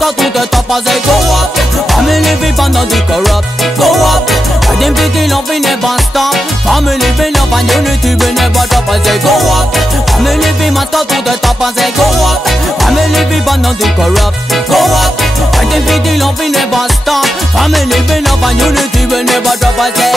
as they go up. Family be under the corrupt. Go up. Pity love we never stop Family be love and unity we never drop as they go up. Family be master to the top as they go up. Family be under the corrupt. Go up. Pity love we never stop Family be love and unity we never drop as they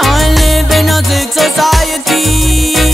I live in a sick society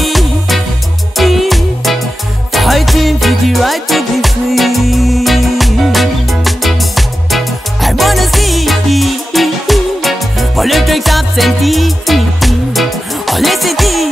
Politics absentee Honesty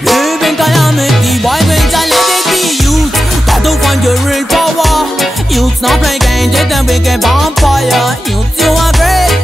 Live in calamity Violence and let it be youth Got to find your real power Youths not play games Let them wicked vampire Youths you are great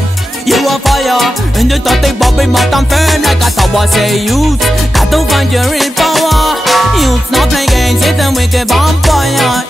You are fire. In the thought they bobby and firm Like a tower say youths. Got to find your real power Youths not play games Let them wicked vampire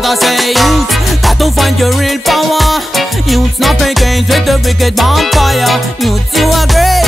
I say youth Got to find your real power. Youths not play games with the wicked vampire. Youths you are great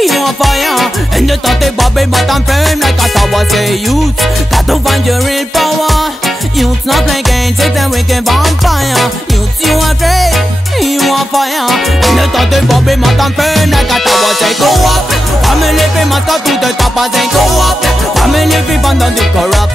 you on fire. And the thought they bobby but I'm firm like a tower. Say youth Got to find your real power. Youths not play games with the wicked vampire. Youths you are great You on fire. And the thought they bobby but I'm firm like a tower. Say go up Family be master to the top. I say go up Family be band on the corrupt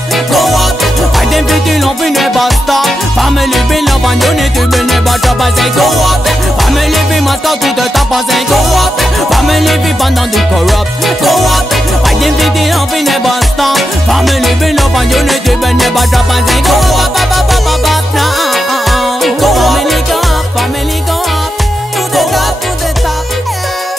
never drop say go up. Family be master to the top I say go up. Family be band on the corrupt. Go up. Fight them pretty love we never stop. Family be love and unity we never drop I say go up